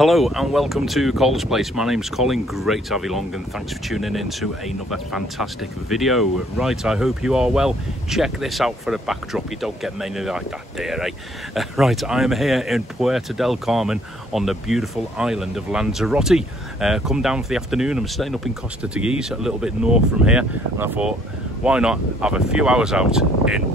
Hello and welcome to Colin's Place. My name's Colin. Great to have you along and thanks for tuning in to another fantastic video. Right, I hope you are well. Check this out for a backdrop. You don't get many like that there, eh? Uh, right, I am here in Puerto del Carmen on the beautiful island of Lanzarote. Uh, come down for the afternoon. I'm staying up in Costa Teguise, a little bit north from here. And I thought, why not have a few hours out in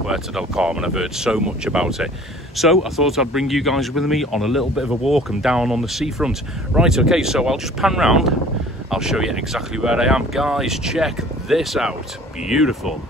Puerto del Carmen? I've heard so much about it. So I thought I'd bring you guys with me on a little bit of a walk. I'm down on the seafront. Right, okay, so I'll just pan round. I'll show you exactly where I am. Guys, check this out. Beautiful.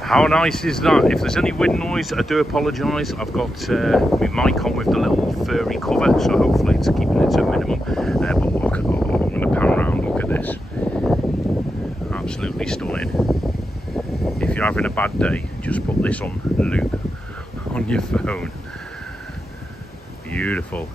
How nice is that? If there's any wind noise, I do apologise. I've got uh, my mic on with the little furry cover, so hopefully it's keeping it to a minimum. Uh, but look, oh, I'm going to pan around. Look at this absolutely stunning. If you're having a bad day, just put this on loop on your phone. Beautiful.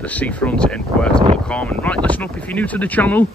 The seafront in Puerto del Carmen. Right, listen up, if you're new to the channel,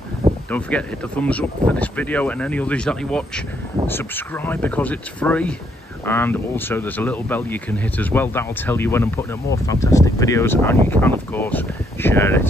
don't forget to hit the thumbs up for this video and any others that you watch. Subscribe because it's free. And also there's a little bell you can hit as well. That'll tell you when I'm putting up more fantastic videos. And you can, of course, share it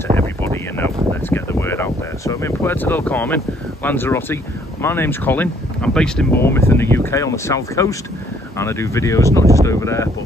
to everybody you know. Let's get the word out there. So I'm in Puerto del Carmen Lanzarote. My name's Colin. I'm based in Bournemouth in the UK on the south coast and I do videos not just over there but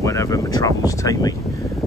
wherever my travels take me.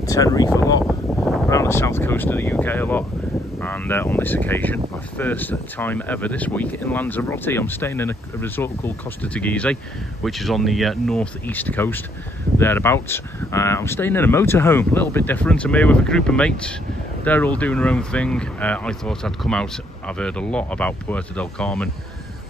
Tenerife a lot, around the south coast of the UK a lot and uh, on this occasion my first time ever this week in Lanzarote. I'm staying in a, a resort called Costa Teguise which is on the uh, northeast coast thereabouts. Uh, I'm staying in a motorhome, a little bit different. I'm here with a group of mates they're all doing their own thing. Uh, I thought I'd come out. I've heard a lot about Puerto del Carmen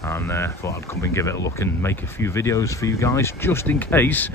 and uh, thought I'd come and give it a look and make a few videos for you guys just in case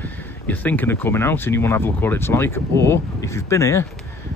you're thinking of coming out and you want to have a look what it's like or if you've been here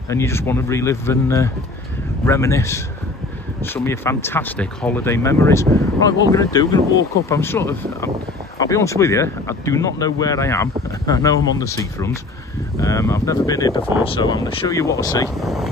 and you just want to relive and uh, reminisce some of your fantastic holiday memories. Right, what we're going to do, we're going to walk up. I'm sort of, I'm, I'll be honest with you, I do not know where I am. I know I'm on the seafront. Um, I've never been here before, so I'm going to show you what I see.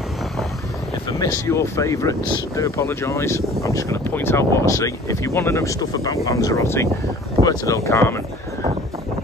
Miss your favourites, do apologise. I'm just going to point out what I see. If you want to know stuff about Lanzarote, Puerto del Carmen,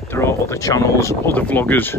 there are other channels, other vloggers,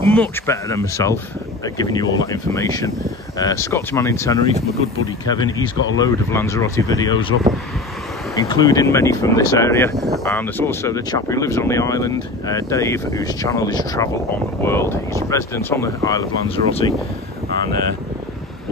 much better than myself at giving you all that information. Uh, Scotsman in Tenerife, my good buddy Kevin, he's got a load of Lanzarote videos up, including many from this area. And there's also the chap who lives on the island, uh, Dave, whose channel is Travel on the World. He's a resident on the Isle of Lanzarote, and uh,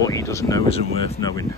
what he doesn't know isn't worth knowing.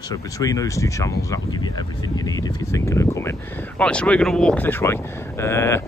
So between those two channels, that will give you everything you need if you're thinking of coming. Right, so we're going to walk this way. Uh,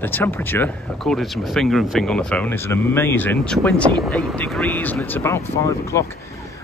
the temperature, according to my finger and thing on the phone, is an amazing 28 degrees and it's about five o'clock.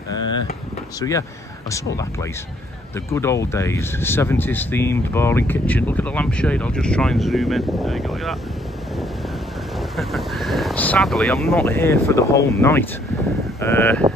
Uh, so yeah, I saw that place. The good old days, 70s themed bar and kitchen. Look at the lampshade, I'll just try and zoom in. There you go, look at that. Sadly, I'm not here for the whole night. Uh,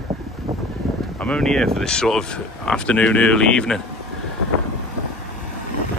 I'm only here for this sort of afternoon, early evening.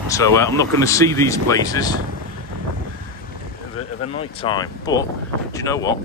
So uh, I'm not going to see these places the night time. But do you know what?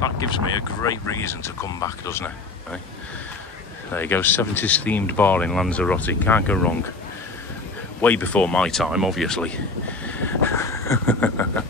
That gives me a great reason to come back, doesn't it? Right? There you go, 70s themed bar in Lanzarote. Can't go wrong. Way before my time, obviously.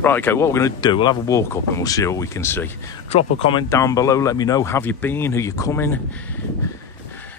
right, okay, what we're going to do, we'll have a walk up and we'll see what we can see. Drop a comment down below, let me know, have you been, are you coming?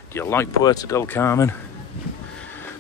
Do you like Puerto del Carmen?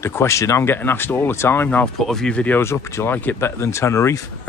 the question I'm getting asked all the time. Now I've put a few videos up. Do you like it better than Tenerife?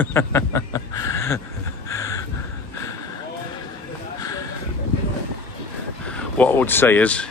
what I would say is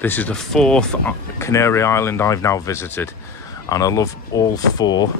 this is the fourth uh, Canary Island I've now visited and I love all four.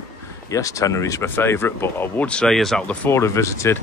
Yes, Tenerife's my favourite, but I would say is out of the four I've visited,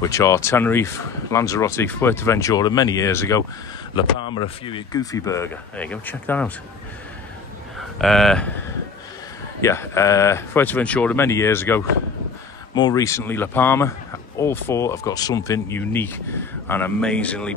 which are Tenerife, Lanzarote, Fuerteventura many years ago, La Palma a few years, Goofy Burger. There you go, check that out. Uh, yeah, uh, Fuerteventura many years ago. More recently, La Palma. All four have got something unique and amazingly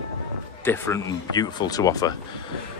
different and beautiful to offer.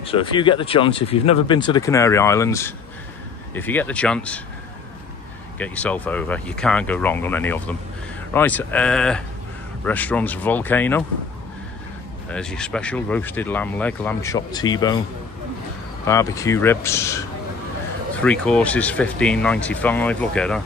So if you get the chance, if you've never been to the Canary Islands, if you get the chance, get yourself over. You can't go wrong on any of them. Right, uh, restaurants Volcano. There's your special roasted lamb leg, lamb chop T-bone, barbecue ribs, Three courses, 15.95. Look at that.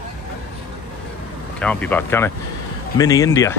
Can't be bad, can it? Mini India.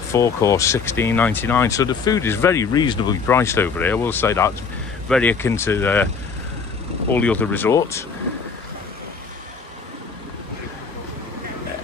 four course 16.99. So the food is very reasonably priced over here. I will say that very akin to uh, all the other resorts.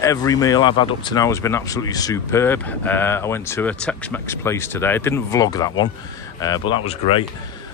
Every meal I've had up to now has been absolutely superb. Uh, I went to a Tex-Mex place today. I didn't vlog that one, uh, but that was great.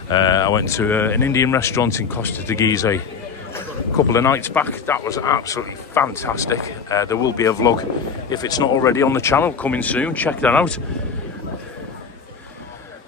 Uh, I went to uh, an Indian restaurant in Costa Teguise a couple of nights back. That was absolutely fantastic. Uh, there will be a vlog if it's not already on the channel coming soon. Check that out.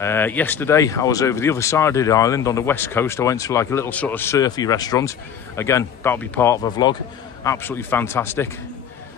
Uh, yesterday, I was over the other side of the island on the west coast. I went to like a little sort of surfy restaurant. Again, that'll be part of a vlog. Absolutely fantastic.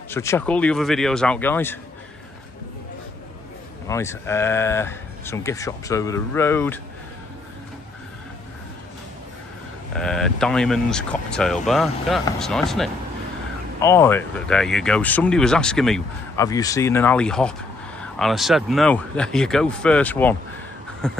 So check all the other videos out, guys. Right, uh, some gift shops over the road. Uh, Diamonds Cocktail Bar. That's nice, isn't it? Oh, there you go. Somebody was asking me, have you seen an Alehop? And I said, no. There you go, first one.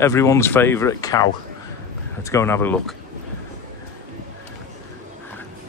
Everyone's favourite cow. Let's go and have a look.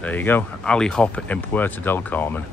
There you go, Alehop in Puerto del Carmen.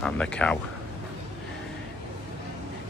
And the cow.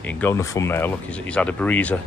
You can go on the thumbnail, look, he's, he's had a breezer.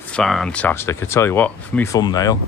Fantastic, I tell you what, for me thumbnail,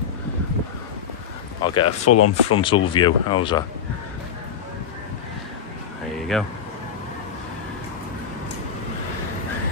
I'll get a full-on frontal view, how's that? There you go.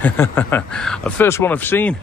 the first one I've seen.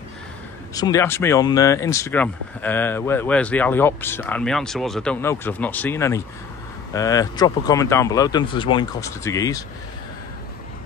Somebody asked me on uh, Instagram, uh, where, where's the Alehops? And my answer was, I don't know because I've not seen any. Uh, drop a comment down below. Don't know if there's one in Costa Teguise.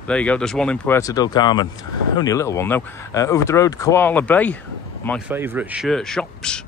There you go. There's one in Puerto del Carmen. Only a little one though. Uh, over the road, Koala Bay. My favourite shirt shops.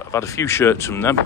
I've had a few shirts from them.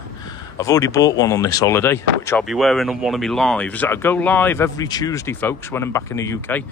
I've already bought one on this holiday, which I'll be wearing on one of my lives. I go live every Tuesday, folks, when I'm back in the UK.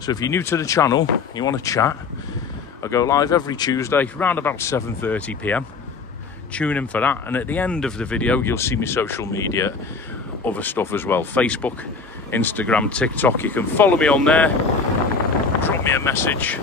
So if you're new to the channel, you want to chat, I go live every Tuesday around about 7:30 p.m. Tune in for that, and at the end of the video, you'll see my social media, other stuff as well: Facebook, Instagram, TikTok. You can follow me on there. Drop me a message,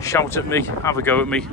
shout at me, have a go at me,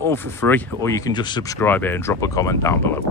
all for free, or you can just subscribe here and drop a comment down below.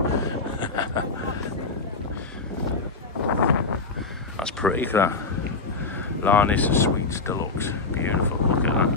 That's pretty, that. Lani's Suites Deluxe. Beautiful, look at that.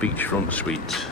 Beachfront Suites.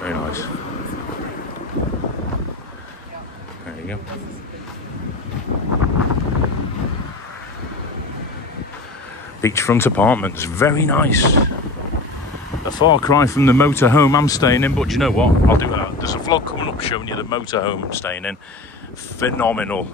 Very nice. There you go. Beachfront apartments, very nice. A far cry from the motorhome I'm staying in, but you know what? I'll do that. There's a vlog coming up showing you the motorhome I'm staying in. Phenomenal.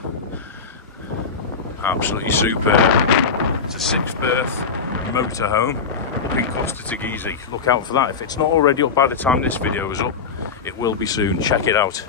Absolutely superb. It's a six berth motorhome in Costa Teguise. Look out for that. If it's not already up by the time this video is up, it will be soon. Check it out.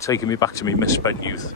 Taking me back to my misspent youth.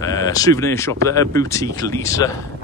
Uh, souvenir shop there, Boutique Lisa.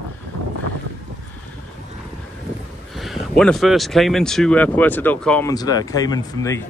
When I first came into uh, Puerto del Carmen today, I came in from the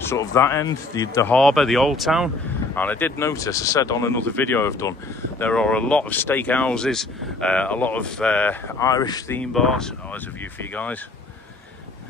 sort of that end, the, the harbour, the old town, and I did notice, I said on another video I've done, there are a lot of steakhouses, uh, a lot of uh, Irish theme bars. Oh, there's a view for you guys.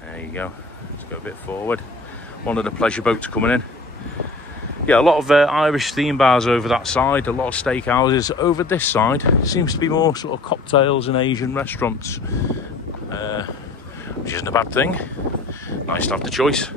There you go. Let's go a bit forward. One of the pleasure boats coming in. Yeah, a lot of uh, Irish theme bars over that side, a lot of steakhouses. Over this side, seems to be more sort of cocktails and Asian restaurants. Isn't a bad thing. Nice to have the choice.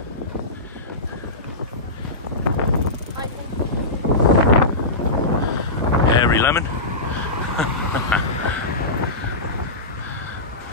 Hairy lemon.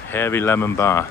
Hairy lemon bar.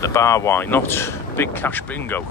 The bar why not? Big cash bingo.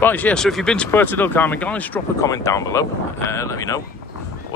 Right, yeah, so if you've been to Puerto del Carmen, guys, drop a comment down below. Uh, let me know.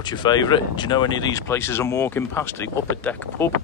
What's your favourite? Do you know any of these places I'm walking past? The Upper Deck Pub.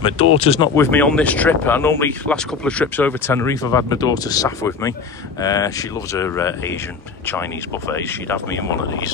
My daughter's not with me on this trip. I normally, last couple of trips over Tenerife, I've had my daughter Saf with me. Uh, she loves her uh, Asian Chinese buffets. She'd have me in one of these.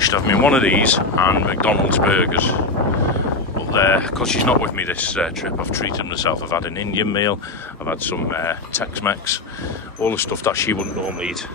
She'd have me in one of these and McDonald's burgers there because she's not with me this uh, trip. I've treated myself. I've had an Indian meal. I've had some uh, Tex-Mex. All the stuff that she wouldn't normally eat.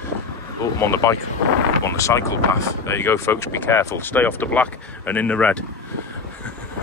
Oh, I'm on the bike I'm on the cycle path. There you go folks. Be careful. Stay off the black and in the red.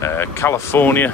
Uh, California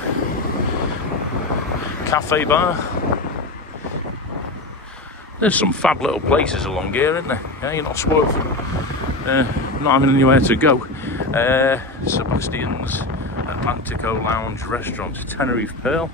cafe bar. There's some fab little places along here, isn't there? Yeah, you're not swerving, uh, not having anywhere to go. Uh, Sebastian's Atlantico Lounge Restaurant, Tenerife Pearl.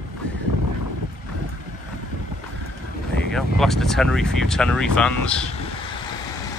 There you go, blast the Tenerife you Tenerife fans.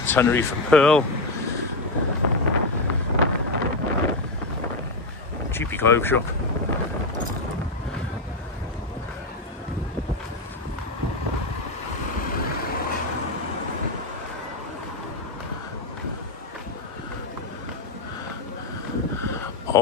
Tenerife Pearl. Cheapy clothes shop.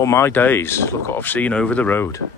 Oh my days, look what I've seen over the road.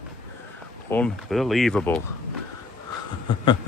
Unbelievable.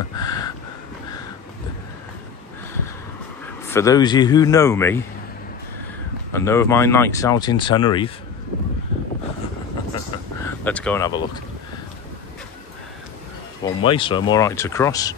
For those of you who know me and know of my nights out in Tenerife, let's go and have a look. One way, so I'm alright to cross.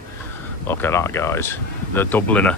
Look at that, guys. The Dubliner.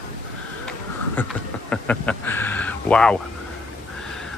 wow.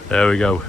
There we go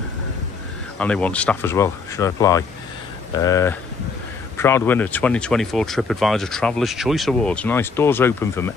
and they want staff as well. Should I apply? Uh, proud winner 2024 TripAdvisor Traveller's Choice Awards. Nice doors open for me.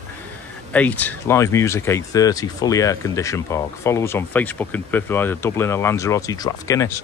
Eight live music, 8:30, fully air conditioned park. Follow us on Facebook and TripAdvisor Dublin and Lanzarote Draft Guinness.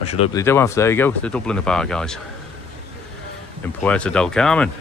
I should hope they do have. There you go, the Dubliner bar guys in Puerto del Carmen.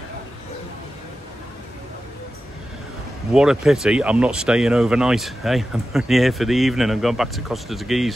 What a pity I'm not staying overnight. Hey, I'm only here for the evening. I'm going back to Costa de.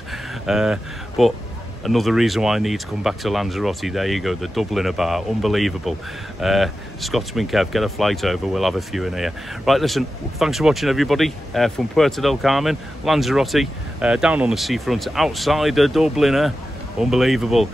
Uh, but another reason why I need to come back to Lanzarote. There you go, the Dubliner bar, unbelievable. Uh, Scotsman Kev, get a flight over. We'll have a few in here. Right, listen. Thanks for watching, everybody. Uh, from Puerto del Carmen, Lanzarote, uh, down on the seafront, outside the Dubliner, unbelievable.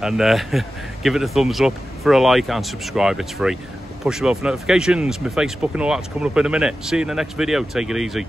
And uh, give it a thumbs up for a like and subscribe. It's free push the bell for notifications. My Facebook and all that's coming up in a minute. See you in the next video. Take it easy.